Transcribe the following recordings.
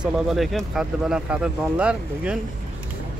assalomu alaykum qaddi baland qadrdonlar. Bugun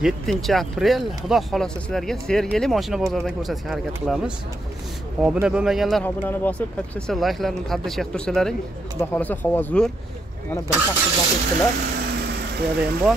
7 aprel. Xudo xohlasa sizlarga sergeli mashina bozoridan ko'rsatishga harakat qilamiz. Obuna bo'lmaganlar obunani bosib подписка layklarni qaddish qilib tursalaring. Xudo xohlasa havo zo'r. Mana bir hafta bu yerda ham bor.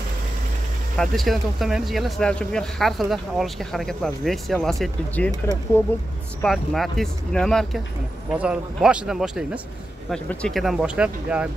Qaddishkadan to'xtamaymiz. Jigarlar sizlar uchun bugun har xilda olishga harakat qilamiz Nexia, Lacetti, Gentra, Cobalt, Spark, Matiz, Inomarka mana bozor boshidan boshlaymiz. Mana shu bir chekkadan boshlab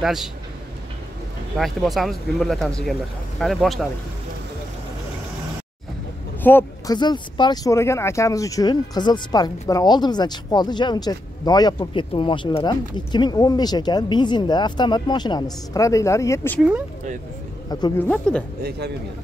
dalish Vaqtni bosamiz, gumburlatamiz jigarlar. Qani boshladik. Xo'p, Qizil Spark so'ragan akamiz uchun Qizil Spark mana oldimizdan chiqib qoldi, ja uncha noyob bo'lib ketdi bu mashinalar ham. 2015 ekan, benzinda avtomat mashinamiz. Probeylari 70 mingmi? Ha, 70 ming. Ha, ko'p yurmabdi-da. E, kam yurgan.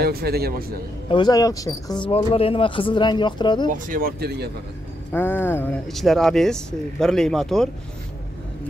Ayol kishi haydagан mashina. Ha, O'zi ayol kishi. Qiz bolalar endi mana qizil rang yoqtiradi. Bog'chaga borib kelingan faqat. Ha, mana ichlari ABS, birli motor.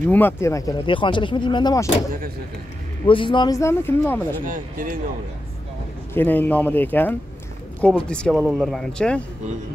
Yuvmabdi ham akalar. Dehqonchilikmi deymanda mashina? Shunaqa shunaqa. O'zingiz nomingizdanmi? Kimning nomida? Keling nomida. Keling nomida ekan. Cobalt diska balonlar menimcha.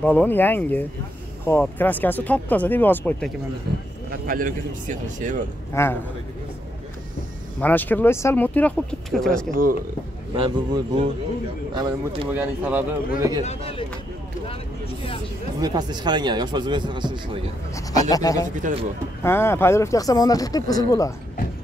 Balon yangi. Xo'p, kraskasi top-toza deb yozib qo'ydi aka mana. Faqat polirovkasini chizish qilish bo'ldi. Ha. Mana shu kirloy sal mutliroq bo'lib turibdi kraska. Bu mana bu bu bu mana mutim bo'lganing sababi buniki zumni pastga chiqarilgan, yoshlar pastga chiqarilgan. Polirovkasi ketadi bu. Ha, polirovka qilsam ona qilib qizil bo'ladi.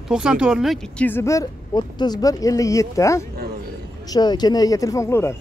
94lik 201 31 57 ha? O'sha kenayiga telefon qilaveradi.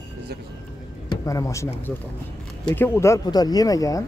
Mana mashinamiz o'rtoqlar. Lekin udar pudar yemagan.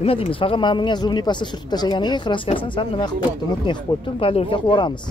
Nima deymiz? Faqat mana bunga zumni pasta surtib tashlaganiga kraskasini sal nima qilib qo'yibdi, mutniy qilib qo'yibdi. Polirovka qilib yuboramiz.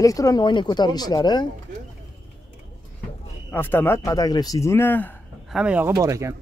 Elektron oyna ko'targichlari avtomat, podogref sidina hamma yog'i bor ekan.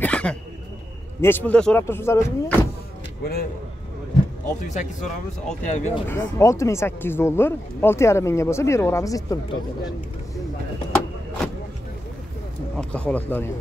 Nech pulda so'rab turibsizlar o'zingizga? Buni 608 so'ramiz, 6,5 ming. 6800 dollar, 6,5 mingga bo'lsa beraveramiz deb turibdi akalar. Orqa holatlari ham.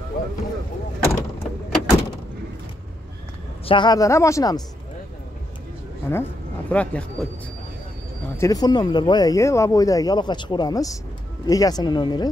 Shahardan ham mashinamiz. Mana, akkuratli qilib qo'yibdi. Ha, Telefon nomerlar boyagi laboydagi aloqa chiqaveramiz. Egasini nomeri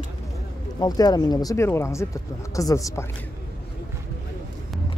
6,5 mingga bo'lsa beraveramiz deb turibdi. Qizil Spark.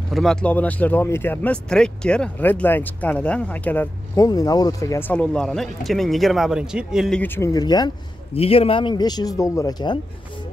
Hurmatli obunachilar davom etyapmiz. Tracker Redline chiqqanidan akalar полный наворот qilgan salonlarini 2021 yil 53 ming yurgan 20500 dollar ekan.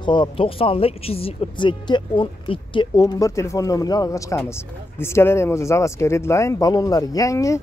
Xo'p, 90lik 332 12 11 telefon nomeridan aloqa chiqamiz. Diskalari ham o'zi zavodskiy Redline, balonlar yangi,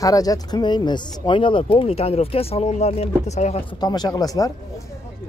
xarajat qilmaymiz. Oynalar полный tonirovka, salonlarni ham bitta sayohat qilib tomosha qilasizlar.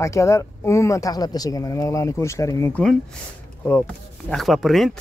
Akalar umuman taxlab tashlagan mana bularni ko'rishlaring mumkin. Xo'p, akvaprint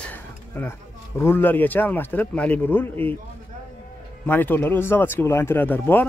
mana rullargacha almashtirib Malibu rul e, monitorlar o'zi заводской bo'lgan antiradar bor.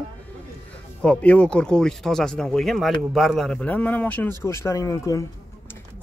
Xo'p, Evocor kovrikni tozasidan qo'ygan Malibu barlari bilan mana mashinamizni ko'rishlaring mumkin.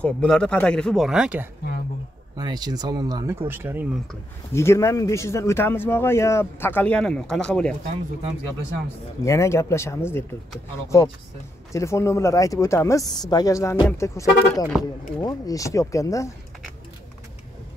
Xo'p, bularda podografi bor, ha aka? Ha, bu. Mana ichki salonlarni ko'rishlaring mumkin. 20500 dan o'tamizmi og'a yo taqalganimi? Qanaqa bo'lyapti? O'tamiz, o'tamiz, gaplashamiz. Yana gaplashamiz deb turibdi. Chiqsa. telefon nomerlarini aytib o'tamiz. Bagajlarni ham bitta ko'rsatib o'tamiz. O, eshik yopganda.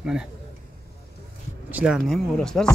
Mana. Ichlarini ham ko'rasizlar,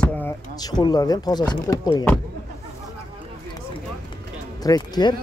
chiqurlarni ham tozasini qo'yib qo'ygan. Trekker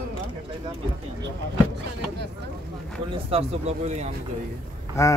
joyiga. Ha.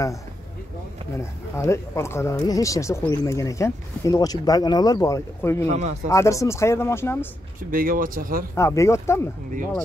Mana hali orqalariga hech narsa qo'yilmagan ekan. Endi ochib baganalar bor qo'yib Hammasi Adresimiz qayerda mashinamiz? Shu Begobod shahar. Ha,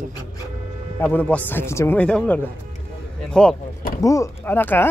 shahar. Ha, buni bossa aytguncha bo'lmaydi bularda. Xo'p, bu anaqa?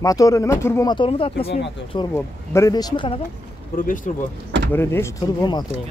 Motori nima? Turbo motormi, atmosfer? Turbo. 1.5 mi qanaqa? 1.5 turbo. 1.5 turbo motor.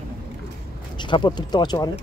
Shu kapotni bitta ochib oling.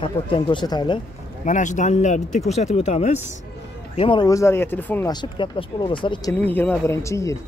Kapotni ham ko'rsataylik. Mana shu dalillarni bitta ko'rsatib o'tamiz. Bemalol o'zlariga telefonlashib gaplashib olaverasizlar 2021 yil.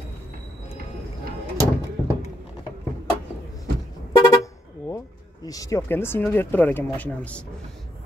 O, eshikni yopganda signal berib turar ekan mashinamiz.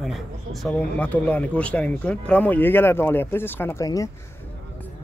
Mana salon motorlarini ko'rishlaring mumkin. Promoy egalaridan olyapmiz. Hech qanaqangi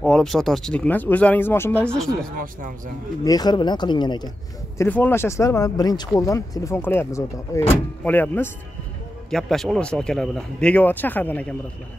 olib sotorchilik emas. O'zlaringiz mashinalaringizda shunday. Mashinamiz mehr bilan qilingan ekan. Telefonlashasizlar, mana birinchi qo'ldan telefon qilyapmiz. E, olyapmiz. Gaplashib olasizlar akalar bilan. Begovat shahardan ekan biroqlar.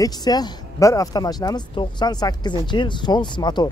Nexia bir avtomashinamiz 98-yil Sons motor.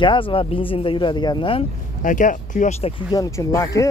Gaz va benzinda yuradigandan aka quyoshda kuygan uchun laki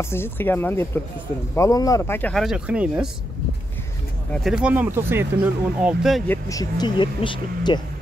afsijit qilganman deb turibdi ustini. Balonlar paka xarajat qilmaymiz. E, Telefon nomer 97016 72 72.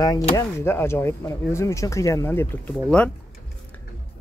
Rangi ham juda ajoyib. Mana o'zim uchun qilganman deb turibdi bolalar.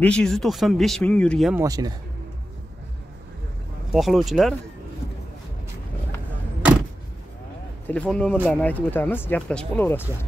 595 ming yurgan mashina xohlovchilar telefon nomerlarini aytib o'tamiz. Gaplashib qolaverasizlar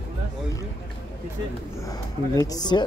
nexia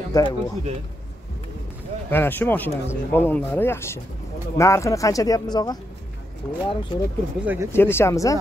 mana shu mashinamizning balonlari yaxshi. Narxini qancha deyapmiz og'a? To'rt yarim so'rab turibmiz aka. Kelishamiz a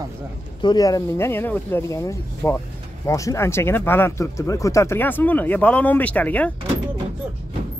to'rt yarim mingdan yana o'tiladigani bor moshin anchagina baland turibdi. Ko'tartirgansizmi buni? Yo balon o'n beshtalik a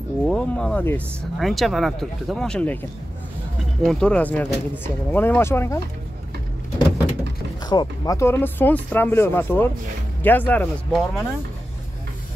o молодец. Ancha baland turibdida moshin lekin. o'n to'rt razmerdagi diska bilan mana yumush boring qani ho'p motorimiz sons tramblyor motor. Gazlarimiz bor mana.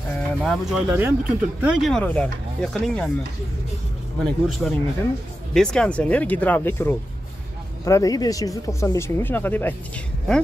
E, mana bu joylari ham butun turibdi gemoroylari e qilinganmi? Mana ko'rishlaring mumkin bez konditsioner gidravlik rul probegi besh yuz to'qson besh mingmi shunaqa deb aytdik. Ha?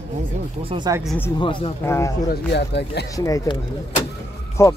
To'qson sakkizinchi yil Ha. so'rash uyat aka shuni aytaman. Ho'p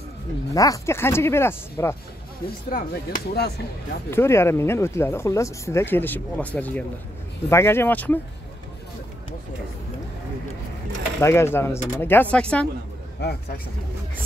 naqdga qanchaga berasiz brat kelishtiramiz aka so'rasin to'rt yarim mingdan o'tiladi xullas ustida kelishib olasizlar jigarlar bagaj ham ochiqmi? Bagajlarimiz ham mana gaz sakson? Ha sakson.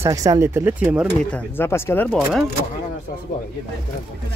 Sakson litrli temir metan. Zapaskalar bor a hamma narsasi bor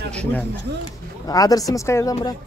tushunarli adresimiz qayerdan brat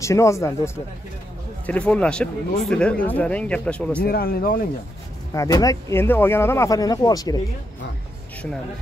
chinozdan do'stlar. Telefonlashib ustida o'zlaring gaplashib olasizlar. Generalniyda olingan. Ha demak endi olgan odam oformleniya qilib olish kerak. Tushunarli.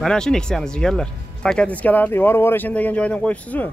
Mana shu neksiyamiz jigarlar. Taka diskalarni yorib yuborishim degan joydan qo'yibsizu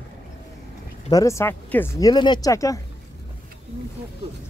biri sakkiz. Yili nechi aka?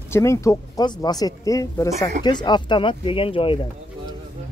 Ikki ming to'qqiz. Lasetti biri sakkiz. Avtomat degan joyidan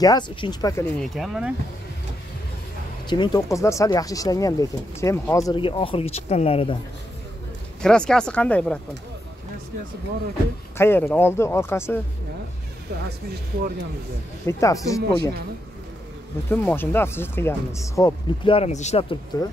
gaz uchinchi pokoleniya ekan mana ikki ming to'qqizlar sal yaxshi ishlangan lekin sen hozirgi oxirgi chiqqanlaridan. Kraskasi qanday brat buni? Kraskasi bor aka qayerida oldi orqasi? Bitta asfijit qilib yuborganmiz bitta afsizit bo'lgan butun moshinda afsizit qilganmiz. Ho'p lyuklarimiz ishlab turibdi.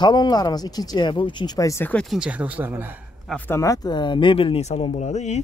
Salonlarimiz ikkinchi e, bu uchinchi pozitsiyaku aytguncha do'stlar mana? Avtomat e, mebelniy salon bo'ladi и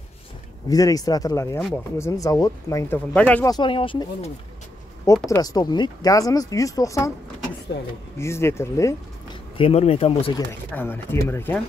videoregistratorlari ham bor. O'zini zavod magnitofon. Bagaj bosib oling shunday optra stopnik gazimiz yuz to'qson yuztalik yuz litrli temir metan bo'lsa kerak. Mana temir ekan.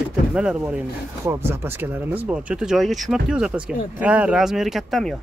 Yerda nimalar bor endi? Ho'p zapaskalarimiz bor. Cho'ta joyiga tushmabdiyu zapaska? Ha razmeri kattami yo?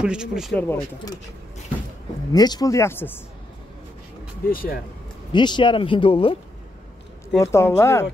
Kulich pulichlar bor ekan. nechi pul deyapsiz? Besh yarim. Besh yarim ming dollar. O'rtoqlar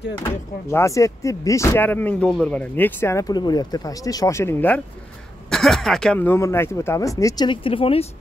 lasetti besh yarim ming dollar mana. Nexiani puli bo'lyapti почти shoshilinglar akam nomerini aytib o'tamiz. Nechilik telefoningiz?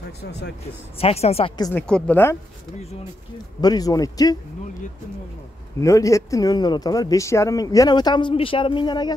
Sakson sakkiz. Sakson sakkizlik kod bilan bir yuz o'n ikki. bir yuz o'n ikki. nol yetti nol nol nol yetti nol nol o'rtoqlar besh yarim ming yana o'tamizmi besh yarim mingdan aka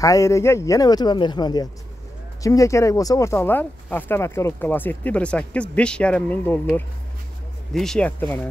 xayriga yana o'tib ham beraman deyapti. Kimga kerak bo'lsa o'rtoqlar avtomat korobka lasetti bir sakkiz besh yarim ming dollar. Deyishyapti mana.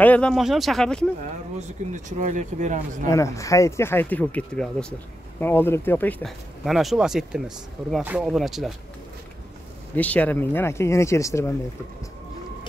Qayerdan moshinam shahardakimi? Ha ro'zi kunni chiroyli qilib beramiz mana hayitga hayitlik bo'lib ketdi bu yoq do'stlar man oldiribdi bitta yopaylikda mana shu lasettimiz hurmatli obunachilar besh yarim mingdan aka yana kelishtiraman deyapti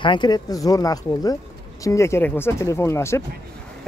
konkretni zo'r narx bo'ldi kimga kerak bo'lsa telefonlashib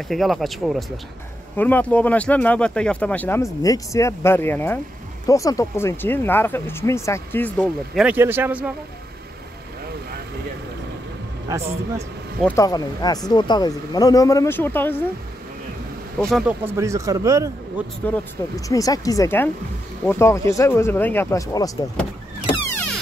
akaga aloqa chiqaverasizlar hurmatli obunachilar navbatdagi avtomashinamiz nexia bir yana to'qson to'qqizinchi yil narxi uch ming sakkiz yuz dollar. Yana kelishamizmi aka ha sizniki emas o'rtog'ini ha sizni o'rtog'ingizniki mana nomerimi shu o'rtog'ingizni to'qson to'qqiz bir yuz qirq bir o'ttiz to'rt o'ttiz to'rt. Uch ming sakkiz yuz ekan. O'rtog'i kelsa o'zi bilan gaplashib olasizlar.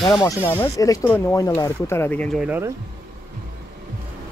Mana mashinamiz. Elektronniy oynalari ko'taradigan joylari.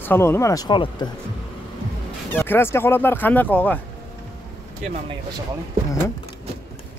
Saloni mana shu holatda. Kraska holatlari qanaqa og'a keyin mana bunaqa tashlab qoling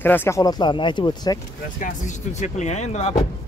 kraska holatlarini aytib o'tsak. Kraskasi uchun sepilgan endi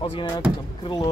ozgina krilo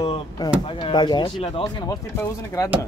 bagaj. ozgina bor tepa o'ziniki radmi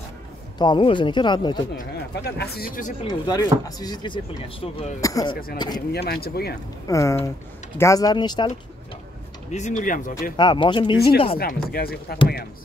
tomi o'ziniki родной Ha, faqat освежитель sepilgan yo'q освежитель sepilgan чтобы kraskasi yana unga ham ancha bo'lgan. Ha, gazlari nechtalik benzin urganmiz aka ha moshin benzinda qisqamiz gazga taqmaganmiz.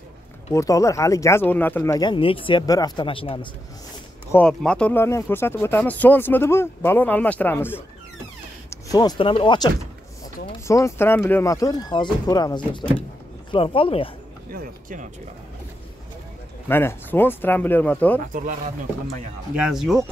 O'rtoqlar hali gaz o'rnatilmagan nexia bir avtomashinamiz. Ho'p motorlarni ham ko'rsatib o'tamiz. Sonsmidi bu? Balon almashtiramiz. Sons trambil ochiq. Sons trambilyor motor hozir ko'ramiz do'stlar. Uxlanib qoldimi? Yo'q yo'q keyin ochib mana sons trambilyor motor. Motorlar radmi qilinmagan hali? Gaz yo'q.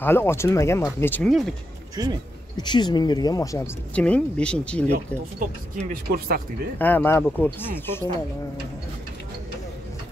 Hali ochilmagan necha ming yurdik? Uch yuz ming? Uch yuz ming yurgan mashinamiz. Ikki ming beshinchi yil yo'q to'qson to'qqiz keyin besh korpus taqdiyda ha mana bu korpus. Hmm,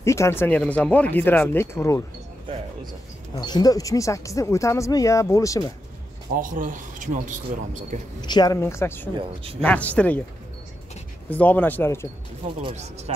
и konditsionerimiz ham bor gidravlik rul. Shunda uch ming sakkizdan o'tamizmi yo bo'lishimi? Oxiri uch ming olti beramiz aka uch yarim ming qilsak shuni. Ming. naqd ishtiriga bizni obunachilar uchun.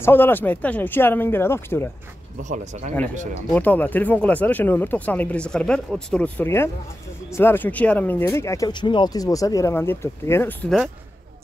Savdolashmaydida shuni uch yarim ming beradi olib ketaveradi Xudo xohlasa mana qanday ko'rsatamiz? o'rtoqlar telefon qilasizlar o'sha nomer to'qsonlik bir yuz qirq bir o'ttiz to'rt o'ttiz to'rtga. Sizlar uchun uch yarim ming dedik aka uch ming olti yuz bo'lsa beraman deb turibdi. Yana ustida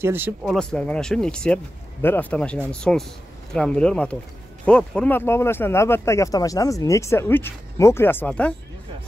kelishib olasizlar mana shu nexia bir avtomashinamiz sons tramblyor motor. Ho'p hurmatli obunachilar navbatdagi avtomashinamiz nexia uch mokriy asfalt a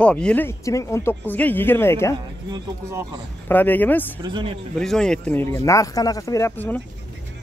ho'p yili ikki ming o'n to'qqizga yigirma ekan. 2009 oxiri. probegimiz? 117. bir yuz o'n yetti ming yurgan narxi qanaqa qilib beryapmiz buni?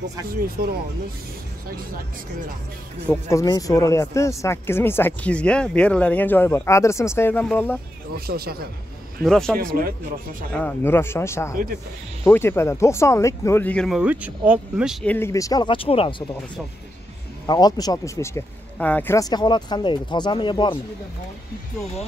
to'qqiz ming so'raganmiz sakkiz sakkizga beramiz to'qqiz ming so'ralyapti sakkiz ming sakkiz yuzga beriladigan joyi bor. Adresimiz qayerdan birodar ravshon shahar. Nurafshon viloyat? Nurafshon shahri. ha nurafshon shahar. To'ytepa. to'ytepadan to'qsonlik nol yigirma uch oltmish ellik beshga aloqa chiqaveramiz xudo xohlasa ha oltmish oltmish beshga. Ha kraska holati qanday edi? Tozami yo bormi? Bitta bor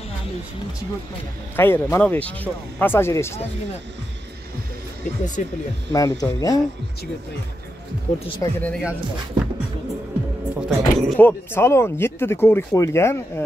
ichiga o'tmagan qayeri mana bu eshik shu passajir eshikda. Bitta sepilgan mana bu joyga. Ichiga o'tmagan to'rtinchi paketida gazi bor ho'p salon yettida kovrik qo'yilgan e,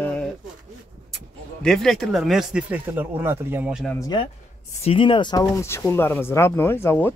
deflektorlar mers deflektorlar o'rnatilgan mashinamizga. Sidina salon chiquvlarimiz родной завод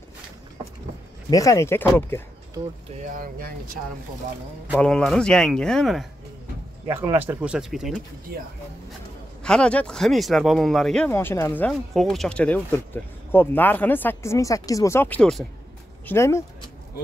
mexanika korobka. To'rtta yarim yangi charm pol balon. Balonlarimiz yangi mana. Yaqinlashtirib ko'rsatib ketaylik. Xarajat qilmaysizlar balonlariga mashinamiz ham qo'g'irchoqchada urib turibdi. Ho'p narxini sakkiz ming sakkiz bo'lsa olib ketaversin shundaymi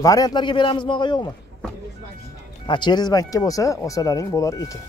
variantlarga beramizmi og'a yo'qmi ha cheris bankka bo'lsa olsalaring bo'lar ekan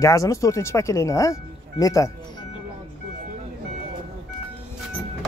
gazimiz to'rtinchi pokoleniya ha? Metan.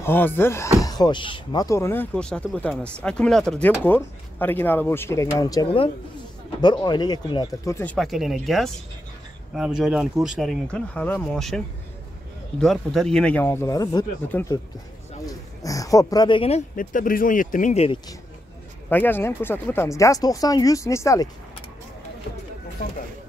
Hozir xo'sh motorini ko'rsatib o'tamiz. Akkumulyator delkor originali bo'lishi kerak manimcha bular. Bir oylik akkumulyator. To'rtinchi pokoleniya gaz. Mana bu joylarni ko'rishlaring mumkin. Hali moshin udar pudar yemagan oldilari butun turibdi. Ho'p probegini bitta bir yuz o'n yetti ming dedik bagajini ham ko'rsatib o'tamiz. Gaz to'qson yuz nechtalik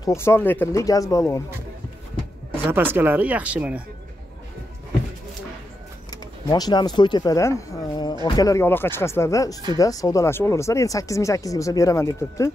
to'qson litrli gaz balon. Zapaskalari yaxshi mana. Moshinamiz to'ytepadan akalarga eh, aloqa chiqasizlarda ustida savdolashib olaverasizlar endi sakkiz ming sakkizga bo'lsa beraman deb turibdi.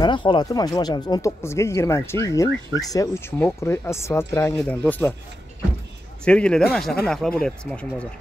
Mana holati mana shu mashinamiz. O'n to'qqizga yigirmanchi yil nexia uch mokрый asfalt rangidan. Do'stlar sergelida mana shunaqa narxlar bo'lyapti moshin bozor.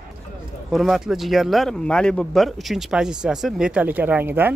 Hurmatli jigarlar malibu bir uchinchi pozitsiyasi metallika rangidan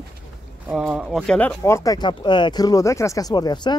akalar orqa kap- e, kriloda kraskasi bor deyapsiz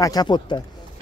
ha kapotda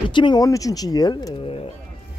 ikki ming o'n uchinchi yil e,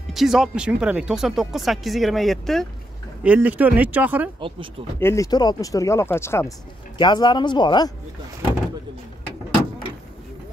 ikki yuz oltmish ming probek to'qson to'qqiz sakkiz yigirma yetti ellik to'rt nechi oxiri? 64. ellik to'rt oltmish to'rtga aloqa chiqamiz. Gazlarimiz bor a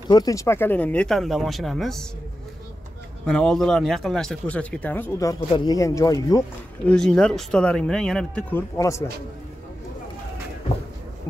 to'rtinchi pokoleniya metanda mashinamiz mana oldilarini yaqinlashtirib ko'rsatib ketamiz. Udar pudar yegan joy yo'q. O'zinglar ustalaring bilan yana bitta ko'rib olasizlar.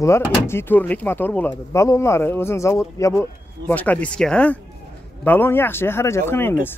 Bular ikki to'rtlik motor bo'ladi. Balonlari o'zini zavod yo bu boshqa diska ha? Balon yaxshi xarajat qilmaymiz.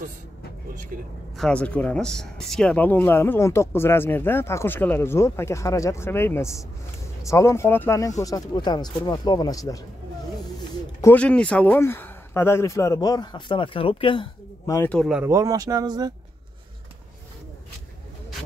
Hozir ko'ramiz. Diska balonlarimiz 19 razmerda pakrushkalari zo'r paka xarajat qilmaymiz. Salon holatlarini ham ko'rsatib o'tamiz hurmatli obunachilar. Kojinniy salon podogriflari bor avtomat korobka monitorlari bor mashinamizda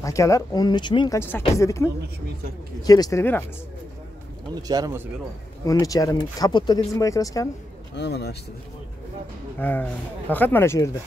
akalar 13 ming qancha 8 dedikmi 13800. kelishtirib beramiz 13 yarim bo'lsa beraman. 13 yarim ming kapotda dedingizmi boya kraskani Ha, mana ashtada. ha faqat mana shu yerda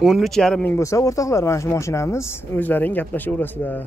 13 yarim ming bo'lsa o'rtoqlar mana shu mashinamiz o'zlaring gaplashaverasizlar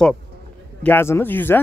ho'p gazimiz 100 a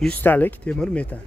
yuztalik. 100 talik temir metan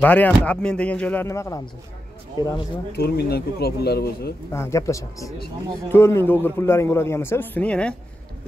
variant обмен degan joylarni nima qilamiz? Beramizmi? 4 mingdan ko'proq pullari bo'lsa, ha gaplashamiz. 4 ming dollar pullaring bo'ladigan bo'lsa ustini yana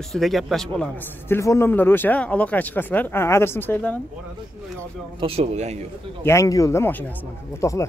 ustida gaplashib olamiz. Telefon nomerlari o'sha aloqaga chiqasizlar. Adresimiz qayerdan edi? Toshyo'l yangi yo'l. yangi yo'lda mashinasi mana o'rtoqlar.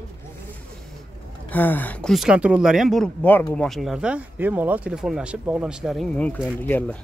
Ha kruz kontrollari ham bor- bor bu mashinalarda bemalol telefonlashib bog'lanishlaring mumkin deganlar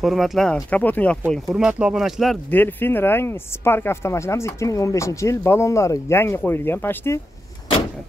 hurmatli kapotini yopib qo'ying. Hurmatli obunachilar delfin rang spark avtomashinamiz 2015 yil balonlari yangi qo'yilgan почти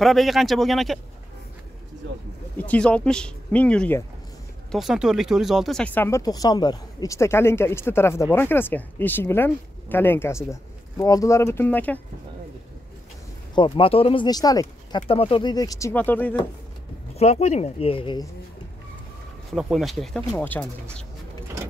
probegi qancha bo'lgan aka? 260 ming yurgan. 94lik 406 81 91 ikkita kalenka ikkita tarafida bor kraska eshik bilan kalenkasida. Bu oldilari butunmi aka? Ho'p motorimiz nechtalik? Katta motor deydi kichik motor deydi. Uxlab qo'ydingmi? Ye uxlab qo'ymash kerakda buni ochamiz hozir.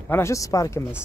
Mana shu sparkimiz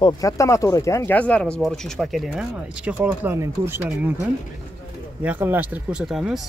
ho'p katta motor ekan gazlarimiz bor uchinchi Mana ichki holatlarini ham ko'rishlaring mumkin yaqinlashtirib ko'rsatamiz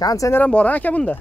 konditsioner ham bor aka bunda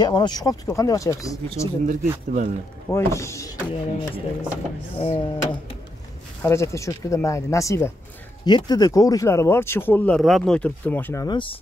Ya, mana shu qolibdi-ku, qanday ochyapsiz? Sindirib ketdi balla. Voy, yaramasdan. Xarajatga tushibdi-da, mayli, nasiba. 7 da kovriklari bor, chexollar родной turibdi mashinamiz.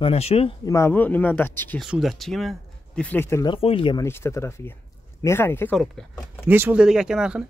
Mana shu, mana bu nima datchiki, suv datchigimi? Deflektorlar qo'yilgan mana ikkita tarafiga. Mexanika korobka. Nech pul dedik aka narxini?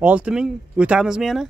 6000 o'tamizmi yana?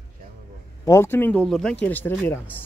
6000 dollardan kelishtirib beramiz.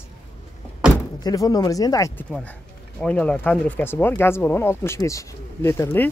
Telefon nomeringizni endi aytdik mana. Oynalar tonirovkasi bor, gaz balon 65 litrli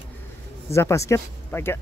zapaska paka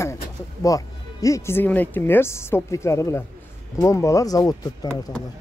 bor. И 222 Mers stopliklari bilan. Plombalar zavod turibdi o'rtoqlar.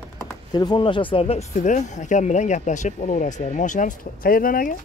Telefonlashasizlarda ustida akam bilan gaplashib olaverasizlar. Mashinamiz qayerdan aka?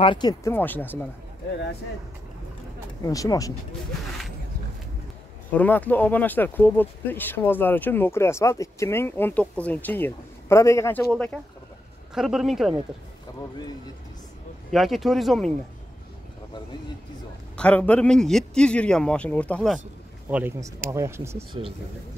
Parkentni mashinasi mana. Shu mashina. Hurmatli obunachilar, Cobalt'ni ishqibozlari uchun Mokri asfalt 2019-yil. Probega qancha bo'ldi aka? 41 ming kilometr. yoki 410 mingmi? 41 ming 700 yurgan mashina o'rtoqlar. Alaykum assalom. Og'a yaxshimisiz?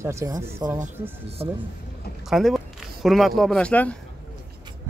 Charchamaysiz? Salomatsizsiz? Qanday? Qanday Hurmatli obunachilar,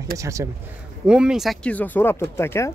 aka charchamang. 10 ming 800 so'rab turibdi aka.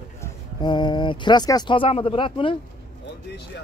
Kraskasi tozamidi brat buni? Oldi eshigi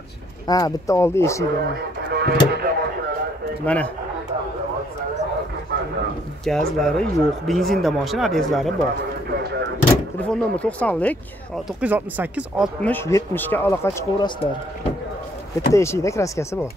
Ha, bitta oldi eshigi mana. Gazlari yo'q, benzinda mashina, bezlari bor. Telefon nomer 90lik 968 60 70 ga aloqa chiqaverasizlar. Bitta eshikda kraskasi bor.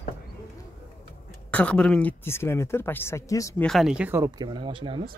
41700 km, почти 800 mexanika korobka mana mashinamiz.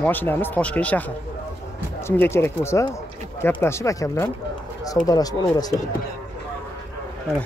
Mashinamiz Toshkent shahar. Kimga kerak bo'lsa, gaplashib aka bilan savdolashib olaverasizlar. Mana.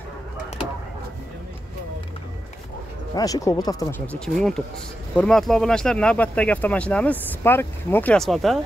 Mana shu Cobalt avtomashinamiz 2019. Hurmatli obunachilar, navbatdagi avtomashinamiz Spark mokriy asfalt ha.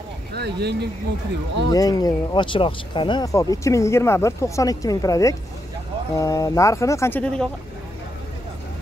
Yengil mokriy. Yangi ochiqroq chiqqani. Xo'p, 2021 92 ming probek. Narxini qancha dedik og'a?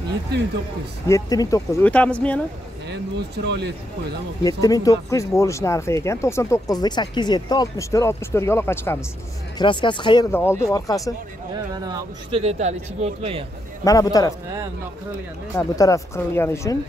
7900. 7900. O'tamizmi yana? Endi o'zi chiroyli etib qo'ydi ama 7900 bo'lish narxi ekan. 99lik 87 64 64 ga aloqa chiqamiz. Kraskasi qayerda? Oldi, orqasi? Mana uchta detal ichiga o'tmagan. Mana bu taraf. Ha, bu taraf qirilgani uchun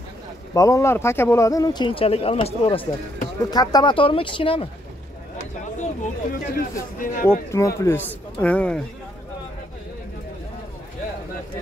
balonlar paka bo'ladi, uni keyinchalik almashtiraverasizlar. Bu katta motormi, kichkinami? Optima Plus.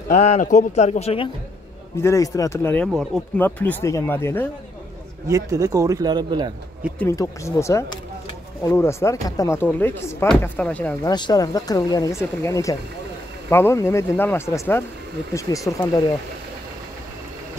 Ana Cobaltlarga o'xshagan video registratorlari ham bor. Optima Plus degan modeli 7 da kovriklari bilan 7900 bo'lsa olaverasizlar. Katta motorlik Spark avtomashinamiz. Mana shu tarafida qirilganiga sepilgan ekan. Balon Nemedinda almashtirasizlar. 75 Surxondaryo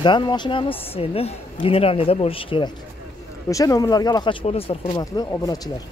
dan mashinamiz endi generalniyda bo'lishi kerak. O'sha nomerlarga aloqa qilib hurmatli obunachilar.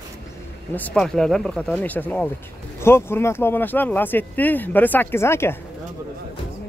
Sparklardan bir qator nechtasini oldik. Xo'p, hurmatli obunachilar, Lacetti 1.8 aka.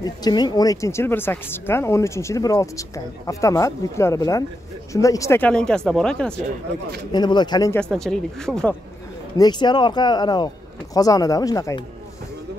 2012-yil 1.8 chiqqan, 13-yil 1.6 chiqqan. Avtomat yuklari bilan. Shunda ikkita kalenkasida bor aka. Endi bular kalenkasidan chiriydi biroq nexiyani orqa anavi qozonidami shunaqa edi.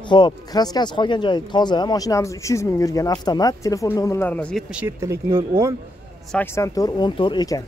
Xo'p, kraskasi qolgan joyi toza. Mashinamiz 300 ming yurgan avtomat. Telefon nomerlarimiz 77lik 010 84 14 ekan.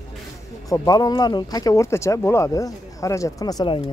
Xo'p, balonlarning paka o'rtacha bo'ladi. Xarajat qilmasalaring.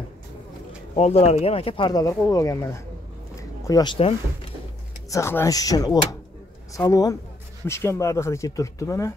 Oldilariga aka pardalar qo'yib olgan mana. Quyoshdan saqlanish uchun u salon mushkan bardixida kelib turibdi mana.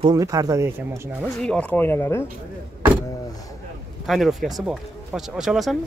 Polni pardali ekan mashinamiz. И orqa oynalari e, tonirovkasi bor. Och- Ocha olasanmi?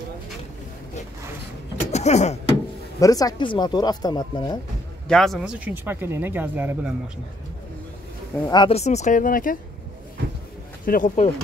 1.8 motor avtomat mana. Gazimiz 3 pokoleniya gazlari bilan mashina. E, Adresimiz qayerdan aka? Shunday qo'yib qo'ying.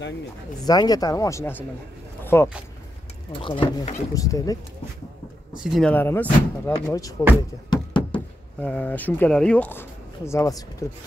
Zanga. Zangatani mashinasi mana. Xo'p. Orqalarini ham ko'rsataylik. Sidinalarimiz родной chexolda ekan. Shumkalari yo'q. Zavod turibdi.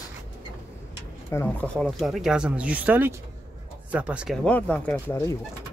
Mana orqa holatlari gazimiz 100 talik. Zapaska bor, domkratlari yo'q.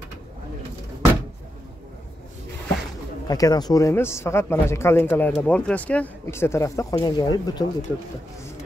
Akadan so'raymiz faqat mana shu kolenkalarda bor kraska ikkita tarafda qolgan joyi butul deb turibdi.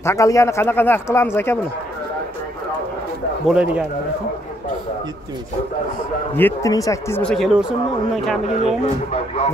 Taqalgani qanaqa narx qilamiz aka buni? Bo'ladigani yetti ming sakkiz. Bo'lsa kelaversinmi? Undan kamiga yo'qmi?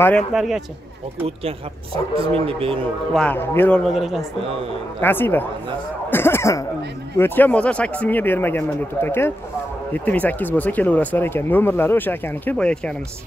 Variantlargachi Yoki o'tgan hafta 8 mingga bermadim. va berib olmagan ekansizda nasiba. O'tgan bozor sakkiz mingga bermaganman deb turibdi aka. Yetti ming sakkiz bo'lsa kelaverasizlar ekan. Nomerlari o'sha akaniki boya aytganimiz